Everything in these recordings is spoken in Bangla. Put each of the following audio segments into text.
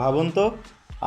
ভাবুন তো,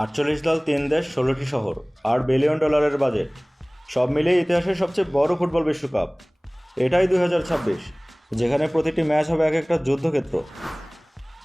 আটচল্লিশ দল, তিন দেশ, ষোলোটি শহর, আর বিলিয়ন ডলারের বাজেট। সব মিলিয়ে ইতিহাসের সবচেয়ে বড় ফুটবল বিশ্বকাপ। এটাই দু হাজার ছাব্বিশ, যেখানে প্রতিটি ম্যাচ হবে এক একটা যুদ্ধক্ষেত্র।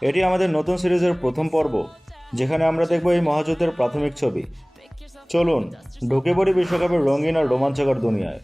এটি আমাদের নতুন সিরিজের প্রথম পর্ব, যেখানে আমরা দেখব এই মহাযুদ্ধের প্রাথমিক ছবি। চলুন, ঢুকে পড়ি বিশ্বকাপের রঙিন আর রোমাঞ্চকর দুনিয়ায়।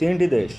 তিনটি দেশ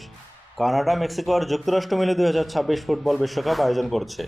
কানাডা, মেক্সিকো আর যুক্তরাষ্ট্র মিলে দুই হাজার ছাব্বিশ ফুটবল বিশ্বকাপ আয়োজন করছে।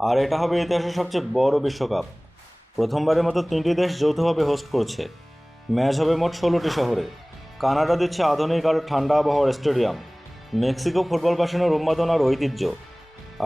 আর এটা হবে ইতিহাসের সবচেয়ে বড় বিশ্বকাপ। প্রথমবারের মতো তিনটি দেশ যৌথভাবে হোস্ট করছে। ম্যাচ হবে মোট ষোলোটি শহরে। কানাডা দিচ্ছে আধুনিক আর ঠান্ডা আবহাওয়ার স্টেডিয়াম। মেক্সিকো ফুটবল পাশানোর উন্মাদনার ঐতিহ্য।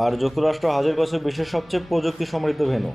আর যুক্তরাষ্ট্র হাজির করছে বিশ্বের সবচেয়ে প্রযুক্তি সমৃদ্ধ ভেন্যু।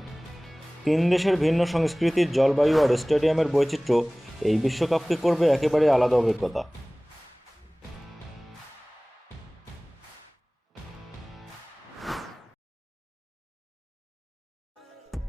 তিন দেশের ভিন্ন সংস্কৃতির জলবায়ু আর স্টেডিয়ামের বৈচিত্র্য এই বিশ্বকাপকে করবে একেবারে আলাদা অভিজ্ঞতা।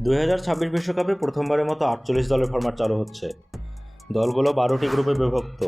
দুই হাজার ছাব্বিশ বিশ্বকাপে প্রথমবারের মতো আটচল্লিশ দলের ফরম্যাট চালু হচ্ছে। দলগুলো বারোটি গ্রুপে বিভক্ত।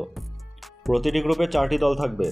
প্রতিটি গ্রুপে চারটি দল থাকবে।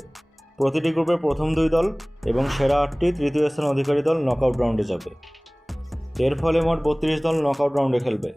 প্রতিটি গ্রুপে প্রথম দুই দল এবং সেরা আটটি তৃতীয় স্থান অধিকারী দল নকআউট রাউন্ডে যাবে। এর ফলে মোট বত্রিশ দল নকআউট রাউন্ডে খেলবে,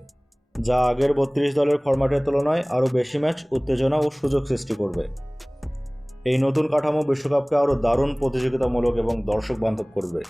যা আগের বত্রিশ দলের ফরম্যাটের তুলনায় আরও বেশি ম্যাচ উত্তেজনা ও সুযোগ সৃষ্টি করবে। এই নতুন কাঠামো বিশ্বকাপকে আরও দারুণ প্রতিযোগিতামূলক এবং দর্শক বান্ধব করবে।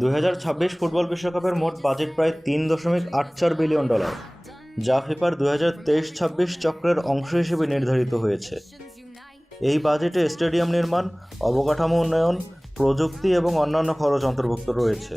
দুই হাজার ছাব্বিশ ফুটবল বিশ্বকাপের মোট বাজেট প্রায় তিন দশমিক আট চার বিলিয়ন ডলার, যা ফিফার দুই হাজার তেইশ ছাব্বিশ চক্রের অংশ হিসেবে নির্ধারিত হয়েছে। এই বাজেটে স্টেডিয়াম নির্মাণ, অবকাঠামো উন্নয়ন, প্রযুক্তি এবং অন্যান্য খরচ অন্তর্ভুক্ত রয়েছে।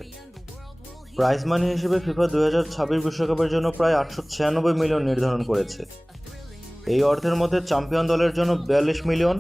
প্রাইজ মানি হিসেবে ফিফা দুই হাজার ছাব্বিশ বিশ্বকাপের জন্য প্রায় আটশো ছিয়ানব্বই মিলিয়ন নির্ধারণ করেছে। এই অর্থের মধ্যে চ্যাম্পিয়ন দলের জন্য বিয়াল্লিশ মিলিয়ন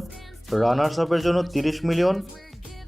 রানার্স আপের জন্য তিরিশ মিলিয়ন,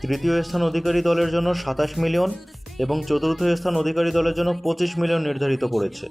তৃতীয় স্থান অধিকারী দলের জন্য সাতাশ মিলিয়ন এবং চতুর্থ স্থান অধিকারী দলের জন্য পঁচিশ মিলিয়ন নির্ধারিত করেছে।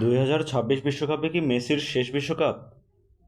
দুই হাজার ছাব্বিশ বিশ্বকাপে কি মেসির শেষ বিশ্বকাপ?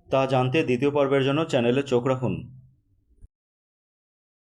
তা জানতে দ্বিতীয় পর্বের জন্য চ্যানেলে চোখ রাখুন।